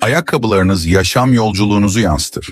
Ayakkabılarınız yaşam yolculuğunuzu yansıtır.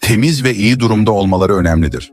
Temiz ve iyi durumda olmaları önemlidir.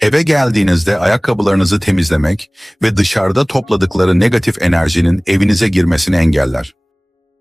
Eve geldiğinizde ayakkabılarınızı temizlemek ve dışarıda topladıkları negatif enerjinin evinize girmesini engeller.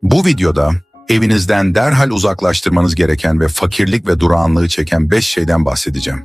Bu videoda evinizden derhal uzaklaştırmanız gereken ve fakirlik ve durağanlığı çeken 5 şeyden bahsedeceğim.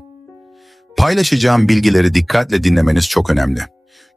Paylaşacağım bilgileri dikkatle dinlemeniz çok önemli.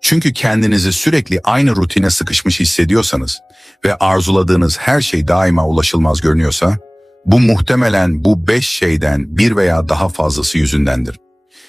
Çünkü kendinizi sürekli aynı rutine sıkışmış hissediyorsanız ve arzuladığınız her şey daima ulaşılmaz görünüyorsa, bu muhtemelen bu 5 şeyden bir veya daha fazlası yüzündendir.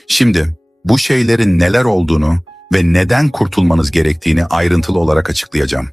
Şimdi bu şeylerin neler olduğunu ve neden kurtulmanız gerektiğini ayrıntılı olarak açıklayacağım.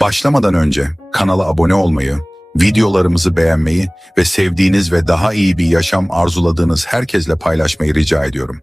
Başlamadan önce kanala abone olmayı, videolarımızı beğenmeyi ve sevdiğiniz ve daha iyi bir yaşam arzuladığınız herkesle paylaşmayı rica ediyorum.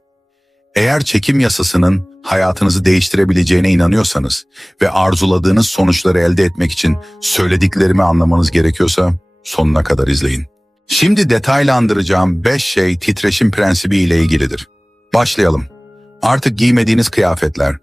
Eğer çekim yasasının hayatınızı değiştirebileceğine inanıyorsanız ve arzuladığınız sonuçları elde etmek için söylediklerimi anlamanız gerekiyorsa sonuna kadar izleyin. Şimdi detaylandıracağım 5 şey titreşim prensibi ile ilgilidir. Başlayalım. Artık giymediğiniz kıyafetler.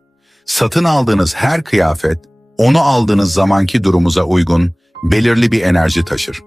Satın aldığınız her kıyafet, onu aldığınız zamanki durumuza uygun, belirli bir enerji taşır.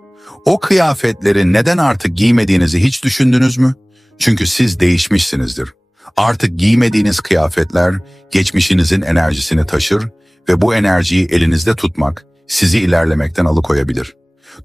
O kıyafetleri neden artık giymediğinizi hiç düşündünüz mü? Çünkü siz değişmişsinizdir. Artık giymediğiniz kıyafetler geçmişinizin enerjisini taşır ve bu enerjiyi elinizde tutmak sizi ilerlemekten alıkoyabilir.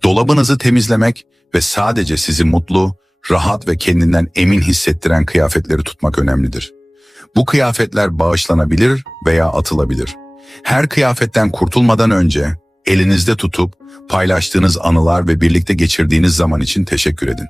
Dolabınızı temizlemek ve sadece sizi mutlu, rahat ve kendinden emin hissettiren kıyafetleri tutmak önemlidir. Bu kıyafetler bağışlanabilir veya atılabilir. Her kıyafetten kurtulmadan önce elinizde tutup paylaştığınız anılar ve birlikte geçirdiğiniz zaman için teşekkür edin.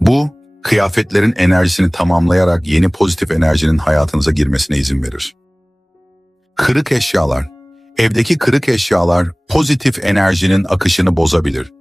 Bu kıyafetlerin enerjisini tamamlayarak yeni pozitif enerjinin hayatınıza girmesine izin verir. Kırık eşyalar. Evdeki kırık eşyalar pozitif enerjinin akışını bozabilir.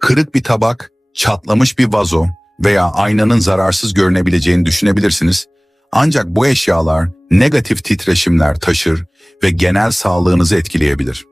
Kırık bir tabak, çatlamış bir vazo veya aynanın zararsız görünebileceğini düşünebilirsiniz. Ancak bu eşyalar negatif titreşimler taşır ve genel sağlığınızı etkileyebilir.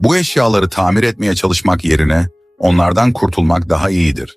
Bu eşyaları tamir etmeye çalışmak yerine onlardan kurtulmak daha iyidir.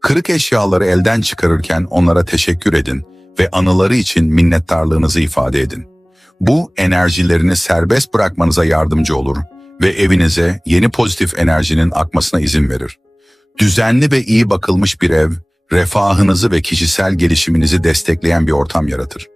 Kırık eşyaları elden çıkarırken onlara teşekkür edin ve anıları için minnettarlığınızı ifade edin. Bu enerjilerini serbest bırakmanıza yardımcı olur ve evinize yeni pozitif enerjinin akmasına izin verir. Düzenli ve iyi bakılmış bir ev, refahınızı ve kişisel gelişiminizi destekleyen bir ortam yaratır.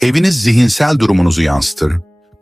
Eviniz zihinsel durumunuzu yansıtır.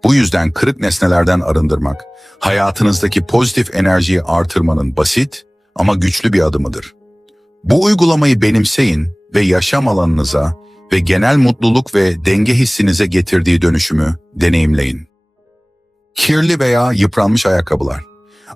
Bu yüzden kırık nesnelerden arındırmak, hayatınızdaki pozitif enerjiyi artırmanın basit ama güçlü bir adımıdır. Bu uygulamayı benimseyin ve yaşam alanınıza ve genel mutluluk ve denge hissinize getirdiği dönüşümü deneyimleyin. Kirli veya yıpranmış ayakkabılar.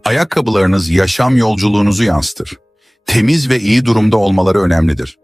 Ayakkabılarınız yaşam yolculuğunuzu yansıtır. Temiz ve iyi durumda olmaları önemlidir.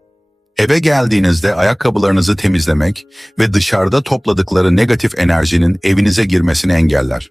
Eve geldiğinizde ayakkabılarınızı temizlemek ve dışarıda topladıkları negatif enerjinin evinize girmesini engeller.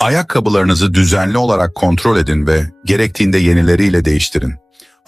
Ayakkabılarınızı düzenli olarak kontrol edin ve gerektiğinde yenileriyle değiştirin.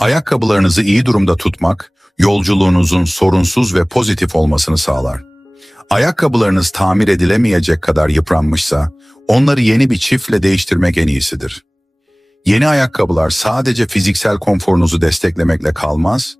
Ayakkabılarınızı iyi durumda tutmak, yolculuğunuzun sorunsuz ve pozitif olmasını sağlar. Ayakkabılarınız tamir edilemeyecek kadar yıpranmışsa, onları yeni bir çiftle değiştirmek en iyisidir. Yeni ayakkabılar sadece fiziksel konforunuzu desteklemekle kalmaz,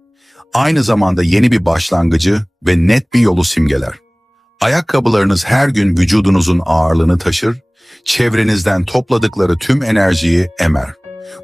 aynı zamanda yeni bir başlangıcı ve net bir yolu simgeler. Ayakkabılarınız her gün vücudunuzun ağırlığını taşır, çevrenizden topladıkları tüm enerjiyi emer.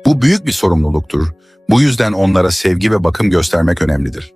Bu büyük bir sorumluluktur. Bu yüzden onlara sevgi ve bakım göstermek önemlidir.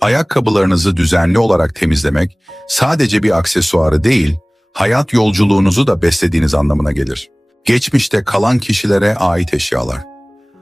Ayakkabılarınızı düzenli olarak temizlemek sadece bir aksesuarı değil, hayat yolculuğunuzu da beslediğiniz anlamına gelir. Geçmişte kalan kişilere ait eşyalar.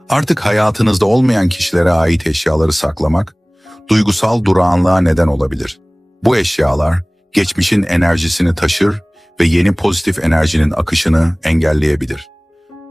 Artık hayatınızda olmayan kişilere ait eşyaları saklamak, duygusal durağanlığa neden olabilir. Bu eşyalar, geçmişin enerjisini taşır ve yeni pozitif enerjinin akışını engelleyebilir.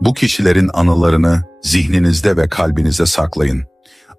Bu kişilerin anılarını zihninizde ve kalbinizde saklayın.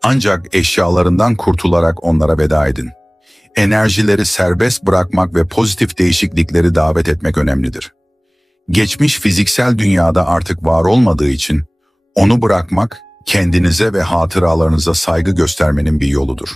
Ancak eşyalarından kurtularak onlara veda edin. Enerjileri serbest bırakmak ve pozitif değişiklikleri davet etmek önemlidir. Geçmiş fiziksel dünyada artık var olmadığı için onu bırakmak kendinize ve hatıralarınıza saygı göstermenin bir yoludur.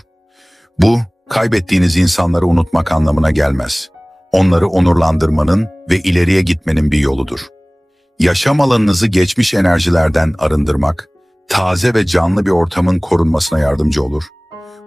Bu, kaybettiğiniz insanları unutmak anlamına gelmez. Onları onurlandırmanın ve ileriye gitmenin bir yoludur. Yaşam alanınızı geçmiş enerjilerden arındırmak, taze ve canlı bir ortamın korunmasına yardımcı olur.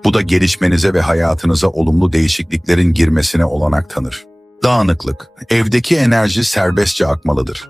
Bu da gelişmenize ve hayatınıza olumlu değişikliklerin girmesine olanak tanır. Dağınıklık, evdeki enerji serbestçe akmalıdır.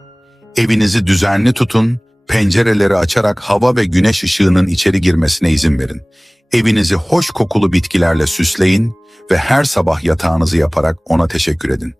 Evinizi düzenli tutun Pencereleri açarak hava ve güneş ışığının içeri girmesine izin verin. Evinizi hoş kokulu bitkilerle süsleyin ve her sabah yatağınızı yaparak ona teşekkür edin.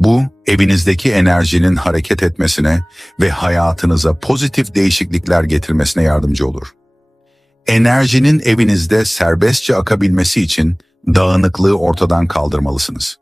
Bu, evinizdeki enerjinin hareket etmesine ve hayatınıza pozitif değişiklikler getirmesine yardımcı olur. Enerjinin evinizde serbestçe akabilmesi için dağınıklığı ortadan kaldırmalısınız.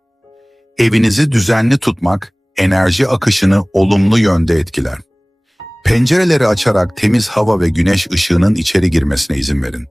Evinizi düzenli tutmak enerji akışını olumlu yönde etkiler. Pencereleri açarak temiz hava ve güneş ışığının içeri girmesine izin verin.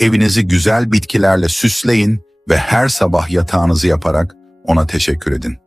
Evinizi güzel bitkilerle süsleyin ve her sabah yatağınızı yaparak ona teşekkür edin.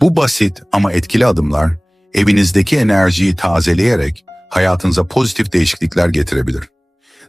Bu basit ama etkili adımlar evinizdeki enerjiyi tazeleyerek hayatınıza pozitif değişiklikler getirebilir.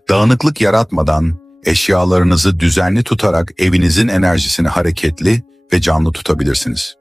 Dağınıklık yaratmadan eşyalarınızı düzenli tutarak evinizin enerjisini hareketli ve canlı tutabilirsiniz.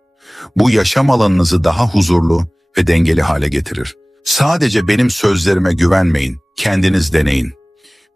Bu yaşam alanınızı daha huzurlu ve dengeli hale getirir. Sadece benim sözlerime güvenmeyin, kendiniz deneyin.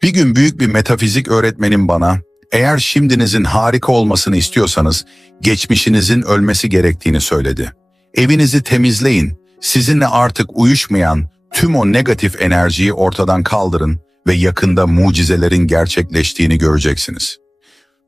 Bir gün büyük bir metafizik öğretmenim bana, eğer şimdinizin harika olmasını istiyorsanız, geçmişinizin ölmesi gerektiğini söyledi. Evinizi temizleyin, sizinle artık uyuşmayan tüm o negatif enerjiyi ortadan kaldırın ve yakında mucizelerin gerçekleştiğini göreceksiniz.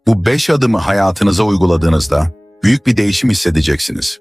Bu beş adımı hayatınıza uyguladığınızda büyük bir değişim hissedeceksiniz.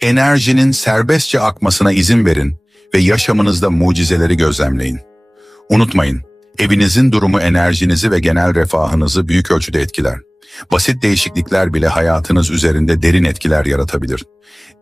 Enerjinin serbestçe akmasına izin verin ve yaşamınızda mucizeleri gözlemleyin. Unutmayın, evinizin durumu enerjinizi ve genel refahınızı büyük ölçüde etkiler. Basit değişiklikler bile hayatınız üzerinde derin etkiler yaratabilir.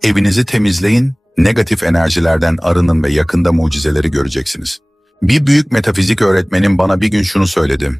Evinizi temizleyin, negatif enerjilerden arının ve yakında mucizeleri göreceksiniz. Bir büyük metafizik öğretmenim bana bir gün şunu söyledi.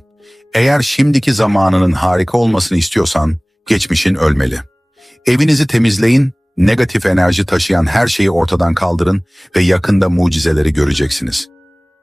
Eğer şimdiki zamanının harika olmasını istiyorsan, geçmişin ölmeli. Evinizi temizleyin, negatif enerji taşıyan her şeyi ortadan kaldırın ve yakında mucizeleri göreceksiniz.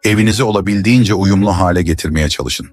Evinizi olabildiğince uyumlu hale getirmeye çalışın.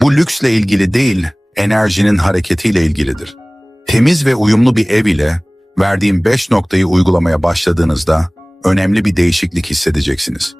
Bu lüksle ilgili değil, enerjinin hareketiyle ilgilidir. Temiz ve uyumlu bir ev ile verdiğim 5 noktayı uygulamaya başladığınızda önemli bir değişiklik hissedeceksiniz.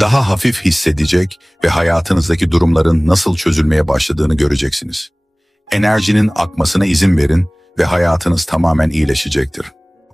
Daha hafif hissedecek ve hayatınızdaki durumların nasıl çözülmeye başladığını göreceksiniz. Enerjinin akmasına izin verin ve hayatınız tamamen iyileşecektir.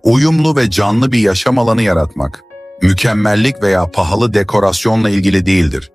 Uyumlu ve canlı bir yaşam alanı yaratmak, mükemmellik veya pahalı dekorasyonla ilgili değildir.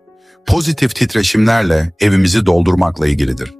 Pozitif titreşimlerle evimizi doldurmakla ilgilidir.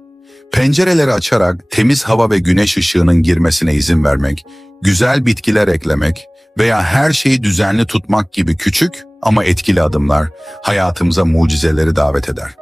Pencereleri açarak temiz hava ve güneş ışığının girmesine izin vermek, güzel bitkiler eklemek veya her şeyi düzenli tutmak gibi küçük ama etkili adımlar hayatımıza mucizeleri davet eder.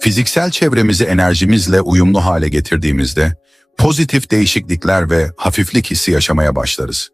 Fiziksel çevremizi enerjimizle uyumlu hale getirdiğimizde pozitif değişiklikler ve hafiflik hissi yaşamaya başlarız.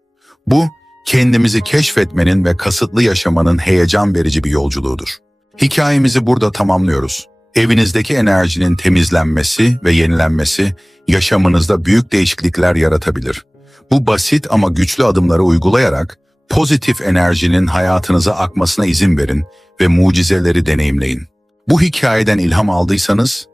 Bu, kendimizi keşfetmenin ve kasıtlı yaşamanın heyecan verici bir yolculuğudur. Hikayemizi burada tamamlıyoruz. Evinizdeki enerjinin temizlenmesi ve yenilenmesi yaşamınızda büyük değişiklikler yaratabilir. Bu basit ama güçlü adımları uygulayarak pozitif enerjinin hayatınıza akmasına izin verin ve mucizeleri deneyimleyin. Bu hikayeden ilham aldıysanız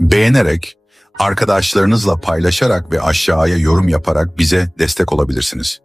beğenerek, arkadaşlarınızla paylaşarak ve aşağıya yorum yaparak bize destek olabilirsiniz.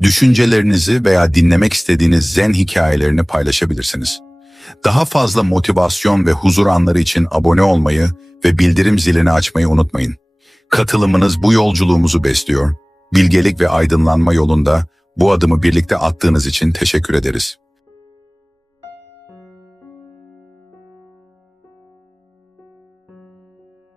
Düşüncelerinizi veya dinlemek istediğiniz zen hikayelerini paylaşabilirsiniz. Daha fazla motivasyon ve huzur anları için abone olmayı ve bildirim zilini açmayı unutmayın. Katılımınız bu yolculuğumuzu besliyor. Bilgelik ve aydınlanma yolunda bu adımı birlikte attığınız için teşekkür ederiz.